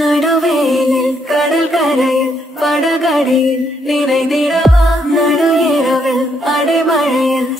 நடுவேலில் கடல் கரையில் படகடியில் நினைந்திடவா நடு இரவில் அடைமழையில்